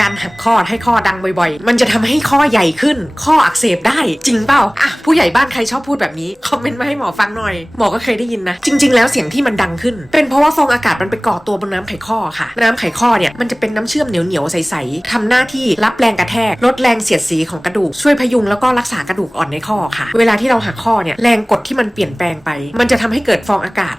การหักข้อให้ข้อดังบ่อยๆ มันจะทำให้ข้อใหญ่ขึ้น ข้ออักเสบได้จริงเปล่าอะผู้ใหญ่บ้านใครชอบพูดแบบนี้คอมเมนต์มาให้หมอฟังหน่อย หมอก็เคยได้ยินนะ จริง ๆ แล้วเสียงที่มันดังขึ้น เป็นเพราะว่าฟองอากาศมันไปเกาะตัวบนน้ำไขข้อค่ะ น้ำไขข้อเนี่ยมันจะเป็นน้ำเชื่อมเหนียวๆใสๆทำหน้าที่รับแรงกระแทกลดแรงเสียดสีของกระดูกช่วยพยุงแล้วก็รักษากระดูกอ่อนในข้อค่ะ เวลาที่เราหักข้อเนี่ยแรงกดที่มันเปลี่ยนแปลงไป มันจะทำให้เกิดฟองอากาศ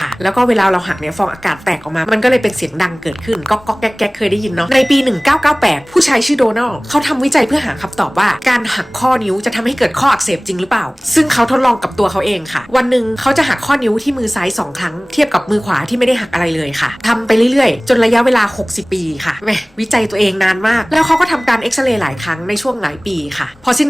ค่ะ แล้วก็เวลาเราหักเนี่ยฟองอากาศแตกออกมา มันก็เลยเป็นเสียงดังเกิดขึ้นก็ก็แก๊กเคยได้ยินเนาะในปี 1998ผู้ชายชื่อโดนัลเขาทำวิจัยเพื่อหาคำตอบว่า การหักข้อนิ้วจะทำให้เกิดข้ออักเสบจริงหรือเปล่า ซึ่งเขาทดลองกับตัวเขาเองค่ะ วันหนึ่งเขาจะหักข้อนิ้วที่มือซ้ายสองครั้ง เทียบกับมือขวาที่ไม่ได้หักอะไรเลยค่ะทำไปเรื่อยๆ จนระยะเวลา 60 ปีค่ะแมวิจัยตัวเองนานมาก แล้วเขาก็ทำการเอ็กซเรย์หลายครั้งในช่วงหลายปีค่ะ พอสิ้น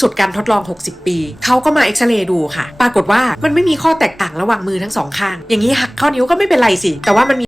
สุดการทดลอง 60 ปีเขาก็มาเอ็กซเรย์ดูค่ะ ปรากฏว่ามันไม่มีข้อแตกต่างระหว่างมือทั้งสองข้าง อย่างนี้หักข้อนิ้วก็ไม่เป็นไรสิ แต่ว่ามันมี